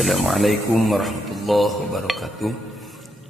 Assalamualaikum warahmatullahi wabarakatuh.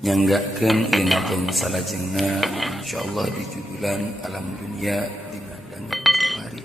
Nyanggakan inabung salajengna InsyaAllah di judulan Alam Dunia di Madang hari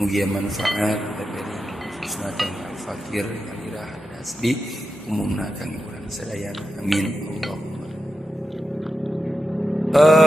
Mugia manfaat dari khususna kang al-fakir Yalirah Hadasbi Umumna kang kurang sedayana Amin. Allahumma.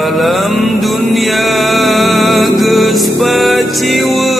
Alam dunia geus paciwa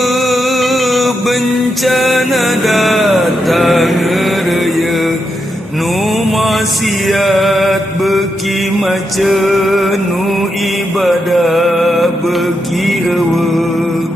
bencana datang beki mace nu ibadah beki ewe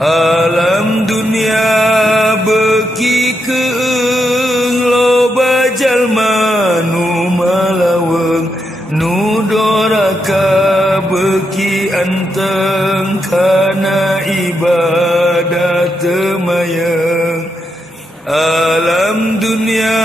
alam dunia beki keung loba jalma nu malaweng. Nu doraka beki anteng kana ibadah temayang alam dunia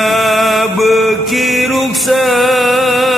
beki ruksak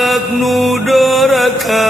nu doraka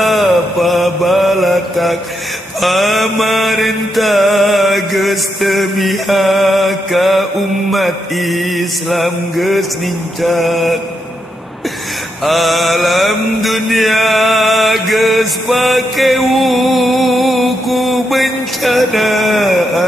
pabalatak pamarentah geus ka umat Islam geus nincak Alam dunia ges pakai wuku bencana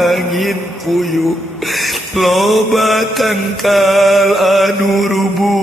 angin puyuh. Loba tangkal anu rubu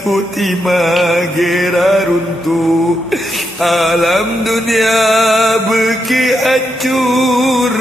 katuti magera runtuh Alam dunia beki hancur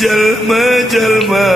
Jalma-jalma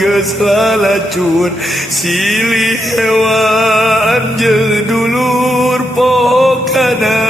ges lalacun Silih hewan jedulur pokana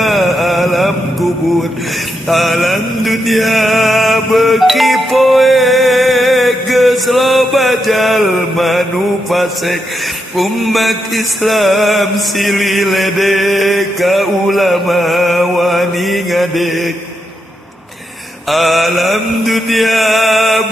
alam kubur. Alam dunia beki poek ges loba jalma nu fasek Umat Islam silih ledek ka ulama wani ngadek Alam dunia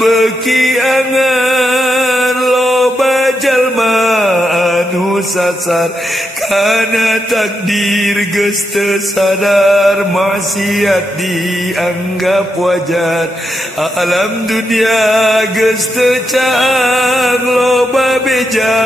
beki angan loba jalma anu sasar Kana takdir geus teu sadar maksiat dianggap wajar. Alam dunia geus teu caang loba beja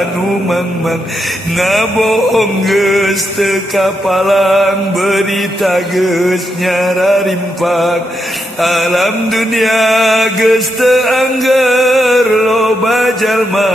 anu mangmang Ngabohong geus teu kapalang berita geus nyara rimpak Alam dunia geus teu angger loba jalma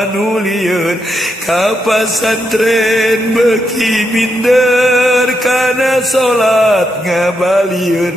anu lieun ka pasantren beki minder kana salat ngabalieun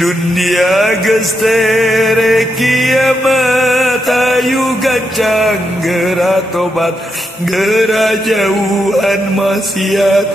dunia geus tere kiamat ayu gancang geura tobat geura jauhan maksiat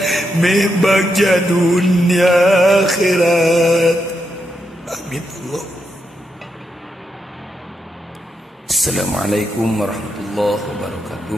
meh bagja dunia akhirat Assalamualaikum warahmatullahi wabarakatuh.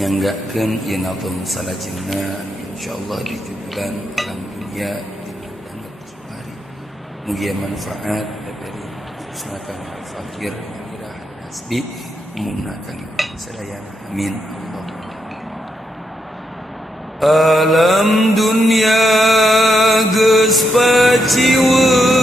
Nyanggakeun ieu nazam salajengna insyaallah di judulan alam dunia madang hari. Mugia manfaat dari khususna kang al-fakir Hadasbi umumna kang sadayana. Amin Allahumma Alam dunia geus paciwa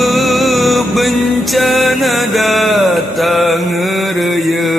bencana datang raya.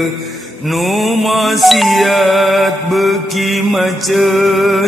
Nu maksiat beki mace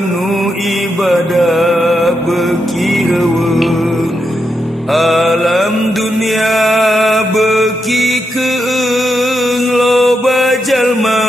nu ibadah beki ewe alam dunia beki keung loba jalma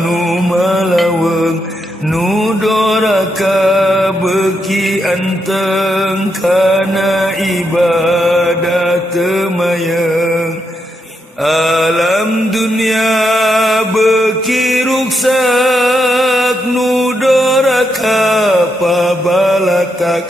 nu malaweng. Nu doraka beki anteng kana ibadah dunia beki ruksak nu doraka pabalatak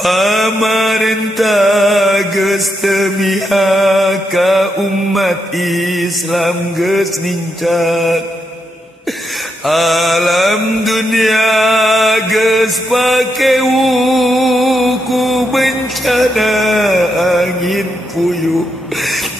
pamarentah geus ka umat Islam geus nincak Alam dunia ges pakai wuku bencana angin puyuh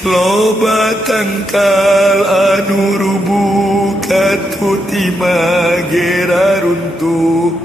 Loba tangkal anu rubu katuti magera runtuh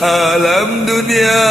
Alam dunia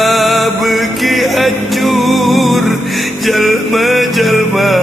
beki hancur Jalma-jalma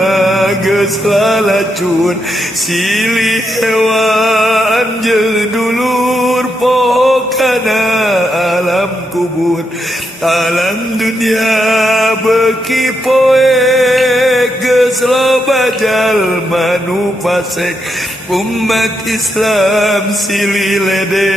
geus lalacun Silih hewan kubur alam dunia beki poe geslo bajal manu pasek umat Islam sililede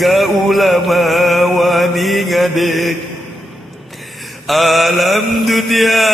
ka ulama wani ngadek. Alam dunia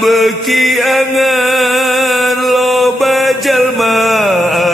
beki angan loba jalma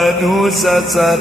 anu sasar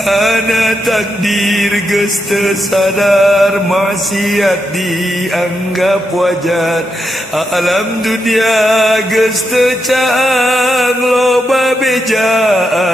Kana takdir geus sadar maksiat dianggap wajar. Alam dunia geus caang loba beja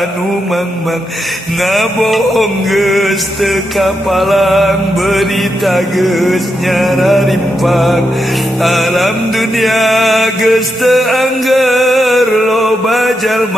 anu mangmang Ngabohong geus kapalang berita geus nyara rimpang Alam dunia gesta anggar lo bajal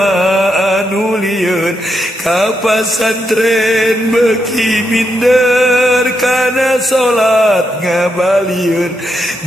ma anulian kapasan tren beki minder kana salat ngabalian.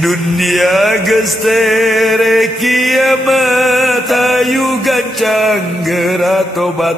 Dunia gestere kiamat ayu gancang gerak tobat.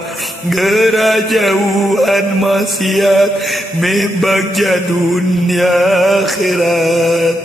Gerak jauhan maksiat mebagja dunia akhirat.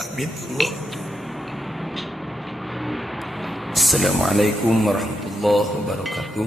Amin. Allah. Assalamualaikum warahmatullahi wabarakatuh.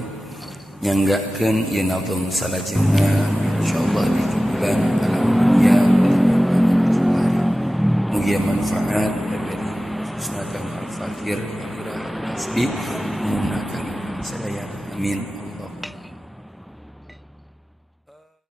Nyanggakeun ieu nazam salajengna insyaallah di bulan alam dunia Mugia manfaat dari khususna Kang Al-Fakir Al-Asbi Munakan sadaya. Amin.